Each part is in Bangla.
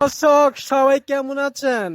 দর্শক, সবাই কেমন আছেন?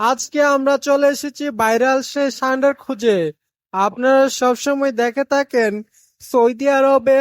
আজকে আমরা চলে এসেছি ভাইরাল সে সান্ডার খুঁজে। আপনারা সবসময় দেখে থাকেন সৌদি আরবে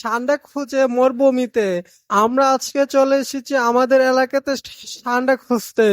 সান্ডা খুঁজে মরুভূমিতে। আমরা আজকে চলে এসেছি আমাদের এলাকাতে সান্ডা খুঁজতে।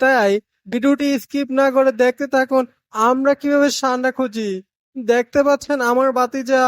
তাই ভিডিওটি স্কিপ না করে দেখতে থাকুন, আমরা কীভাবে সান্ডা খুঁজি। দেখতে পাচ্ছেন আমার বাতিজা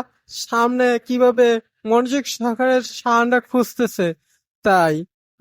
সামনে কীভাবে মনোযোগ সহকারে সান্ডা খুঁজতেছে। তাই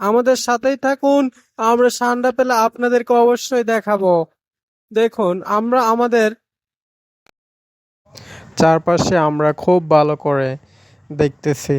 আমাদের সাথেই থাকুন। আমরা সান্ডা পেলে আপনাদেরকে অবশ্যই দেখাবো। দেখুন, আমরা আমাদের চারপাশে আমরা খুব ভালো করে দেখতেছি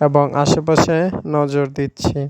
এবং আশেপাশে নজর দিচ্ছি।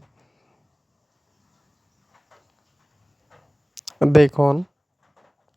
দেখুন,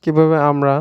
কীভাবে আমরা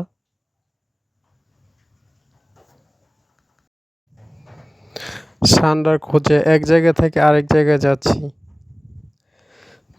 সান্ডার খোঁজে এক জায়গা থেকে আরেক জায়গায় যাচ্ছি।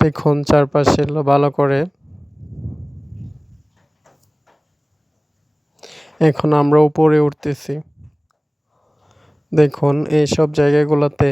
দেখুন চারপাশে ভালো করে। এখন আমরা উপরে উঠতেছি। দেখুন এই সব জায়গাগুলোতে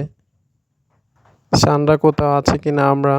সান্ডা কোথাও আছে কিনা আমরা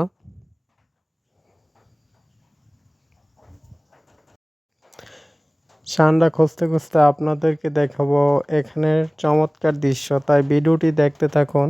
সান্ডা খুঁজতে খুঁজতে আপনাদেরকে দেখাবো এখানের চমৎকার দৃশ্য। তাই ভিডিওটি দেখতে থাকুন।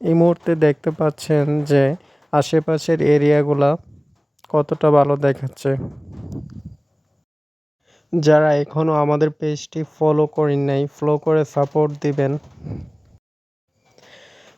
এই মুহূর্তে দেখতে পাচ্ছেন যে আশেপাশের এরিয়াগুলা কতটা ভালো দেখাচ্ছে? যারা এখনও আমাদের পেজটি ফলো করেন নাই ফলো করে সাপোর্ট দিবেন।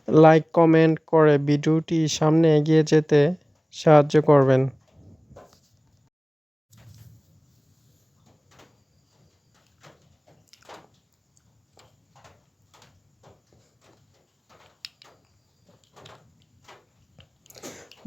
লাইক কমেন্ট করে ভিডিওটি সামনে এগিয়ে যেতে সাহায্য করবেন।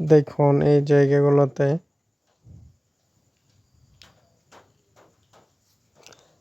দেখুন এই জায়গাগুলোতে।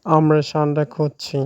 আমরা সানটা খুঁজছি।